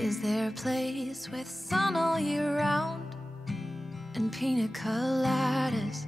Is there a place with sun all year round and pina coladas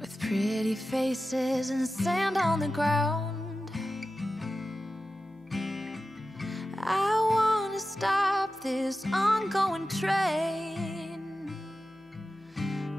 with pretty faces and sand on the ground? I want to stop this ongoing train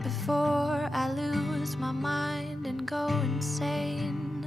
before I lose my mind and go insane.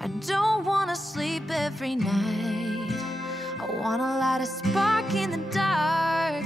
I don't want to sleep every night. I want to light a spark in the dark.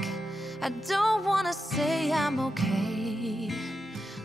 I don't want to say I'm okay.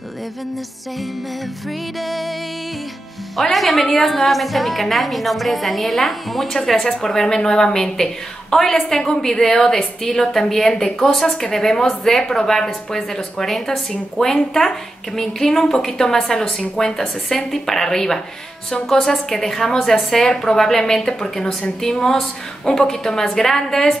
Living the same every day. Hola, bienvenidas nuevamente a mi canal, mi nombre es Daniela, muchas gracias por verme nuevamente. Hoy les tengo un video de estilo también de cosas que debemos de probar después de los 40, 50, que me inclino un poquito más a los 50, 60 y para arriba. Son cosas que dejamos de hacer probablemente porque nos sentimos un poquito más grandes,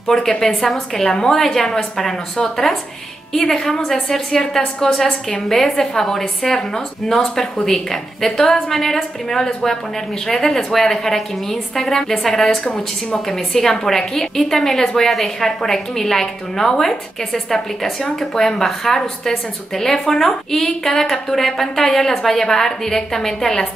porque pensamos que la moda ya no es para nosotras y dejamos de hacer ciertas cosas que en vez de favorecernos nos perjudican. De todas maneras, primero les voy a poner mis redes, les voy a dejar aquí mi Instagram, les agradezco muchísimo que me sigan por aquí y también les voy a dejar por aquí mi Like to Know It, que es esta aplicación que pueden bajar ustedes en su teléfono y cada captura de pantalla las va a llevar directamente a las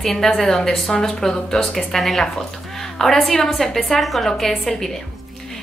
tiendas de donde son los productos que están en la foto. Ahora sí, vamos a empezar con lo que es el video.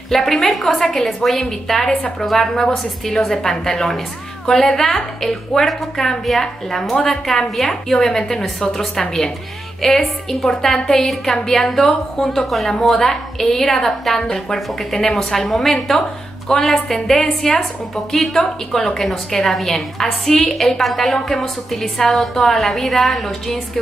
La primera cosa que les voy a invitar es a probar nuevos estilos de pantalones. Con la edad el cuerpo cambia, la moda cambia y obviamente nosotros también. Es importante ir cambiando junto con la moda e ir adaptando el cuerpo que tenemos al momento con las tendencias un poquito y con lo que nos queda bien. Así el pantalón que hemos utilizado toda la vida, los jeans que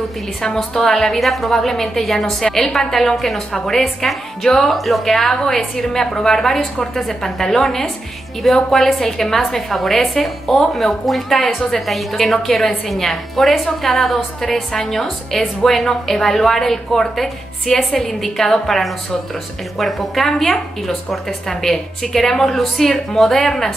utilizamos toda la vida probablemente ya no sea el pantalón que nos favorezca. Yo lo que hago es irme a probar varios cortes de pantalones y veo cuál es el que más me favorece o me oculta esos detallitos que no quiero enseñar. Por eso cada dos, tres años es bueno evaluar el corte si es el indicado para nosotros. El cuerpo cambia y los cortes también. Si queremos lucir modernas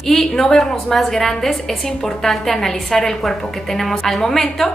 y no vernos más grandes, es importante analizar el cuerpo que tenemos al momento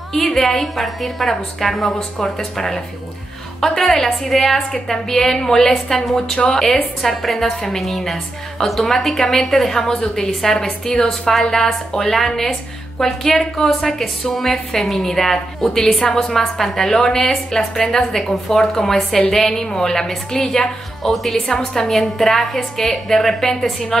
y de ahí partir para buscar nuevos cortes para la figura. Otra de las ideas que también molestan mucho es usar prendas femeninas. Automáticamente dejamos de utilizar vestidos, faldas, olanes, cualquier cosa que sume feminidad. Utilizamos más pantalones, las prendas de confort como es el denim o la mezclilla, o utilizamos también trajes que de repente si no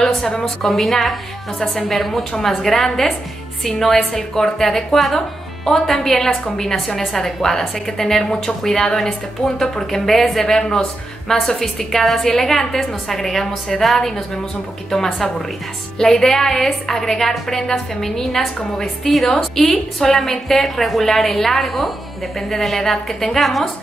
los sabemos combinar nos hacen ver mucho más grandes si no es el corte adecuado o también las combinaciones adecuadas. Hay que tener mucho cuidado en este punto porque en vez de vernos más sofisticadas y elegantes, nos agregamos edad y nos vemos un poquito más aburridas. La idea es agregar prendas femeninas como vestidos y solamente regular el largo, depende de la edad que tengamos,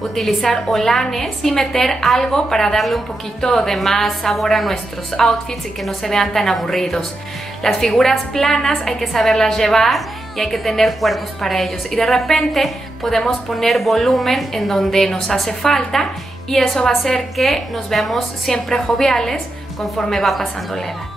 utilizar olanes y meter algo para darle un poquito de más sabor a nuestros outfits y que no se vean tan aburridos. Las figuras planas hay que saberlas llevar y hay que tener cuerpos para ellos. Y de repente podemos poner volumen en donde nos hace falta y eso va a hacer que nos veamos siempre joviales conforme va pasando la edad.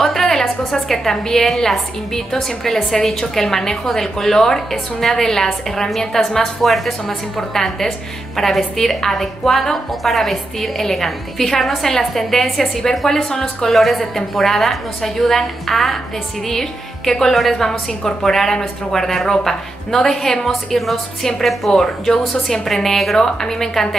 Otra de las cosas que también las invito, siempre les he dicho que el manejo del color es una de las herramientas más fuertes o más importantes para vestir adecuado o para vestir elegante. Fijarnos en las tendencias y ver cuáles son los colores de temporada nos ayudan a decidir qué colores vamos a incorporar a nuestro guardarropa. No dejemos irnos siempre por, yo uso siempre negro, a mí me encanta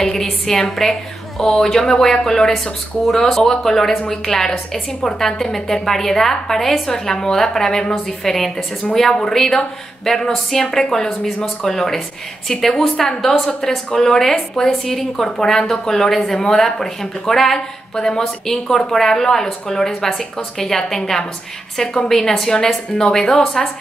el gris siempre, o yo me voy a colores oscuros o a colores muy claros. Es importante meter variedad, para eso es la moda, para vernos diferentes. Es muy aburrido vernos siempre con los mismos colores. Si te gustan dos o tres colores, puedes ir incorporando colores de moda, por ejemplo coral, podemos incorporarlo a los colores básicos que ya tengamos. Hacer combinaciones novedosas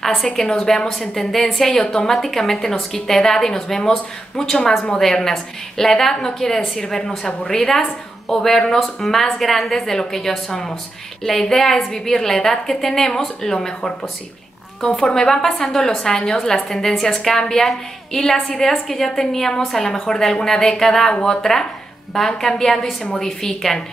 hace que nos veamos en tendencia y automáticamente nos quita edad y nos vemos mucho más modernas. La edad no quiere decir vernos aburridas o vernos más grandes de lo que ya somos. La idea es vivir la edad que tenemos lo mejor posible. Conforme van pasando los años, las tendencias cambian y las ideas que ya teníamos a lo mejor de alguna década u otra van cambiando y se modifican.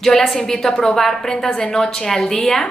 Yo las invito a probar prendas de noche al día,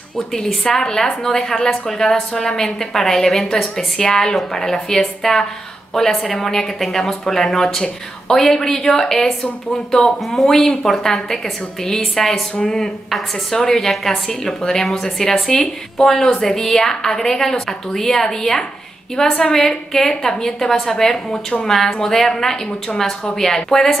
utilizarlas, no dejarlas colgadas solamente para el evento especial o para la fiesta o la ceremonia que tengamos por la noche. Hoy el brillo es un punto muy importante que se utiliza, es un accesorio ya casi, lo podríamos decir así. Ponlos de día, agrégalos a tu día a día y vas a ver que también te vas a ver mucho más moderna y mucho más jovial. Puedes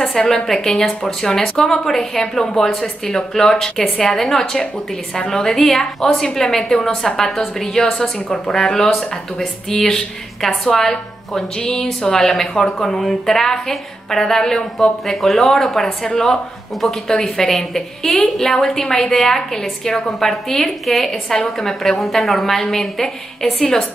hacerlo en pequeñas porciones, como por ejemplo un bolso estilo clutch que sea de noche, utilizarlo de día, o simplemente unos zapatos brillosos, incorporarlos a tu vestir casual con jeans o a lo mejor con un traje para darle un pop de color o para hacerlo un poquito diferente. Y la última idea que les quiero compartir, que es algo que me preguntan normalmente, es si los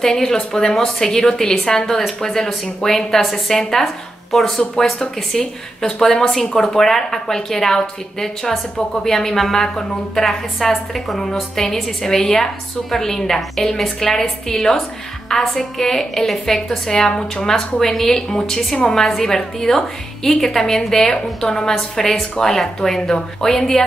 tenis los podemos seguir utilizando después de los 50, 60 por supuesto que sí, los podemos incorporar a cualquier outfit. De hecho, hace poco vi a mi mamá con un traje sastre, con unos tenis y se veía súper linda. El mezclar estilos hace que el efecto sea mucho más juvenil, muchísimo más divertido y que también dé un tono más fresco al atuendo. Hoy en día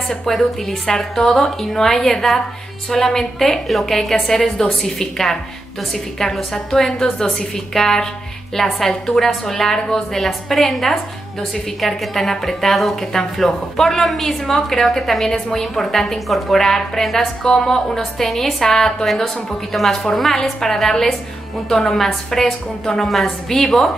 se puede utilizar todo y no hay edad, solamente lo que hay que hacer es dosificar, dosificar los atuendos, dosificar las alturas o largos de las prendas, dosificar qué tan apretado o qué tan flojo. Por lo mismo, creo que también es muy importante incorporar prendas como unos tenis a atuendos un poquito más formales para darles un tono más fresco, un tono más vivo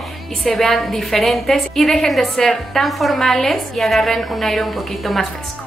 y se vean diferentes y dejen de ser tan formales y agarren un aire un poquito más fresco.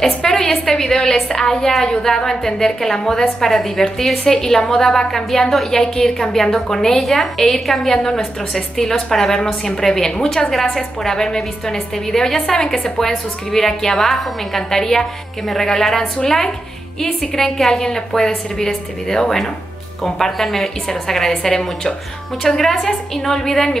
Espero y este video les haya ayudado a entender que la moda es para divertirse y la moda va cambiando y hay que ir cambiando con ella e ir cambiando nuestros estilos para vernos siempre bien. Muchas gracias por haberme visto en este video. Ya saben que se pueden suscribir aquí abajo, me encantaría que me regalaran su like y si creen que a alguien le puede servir este video, bueno, compártanme y se los agradeceré mucho. Muchas gracias y no olviden mi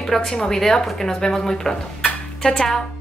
próximo video porque nos vemos muy pronto. Chao, chao.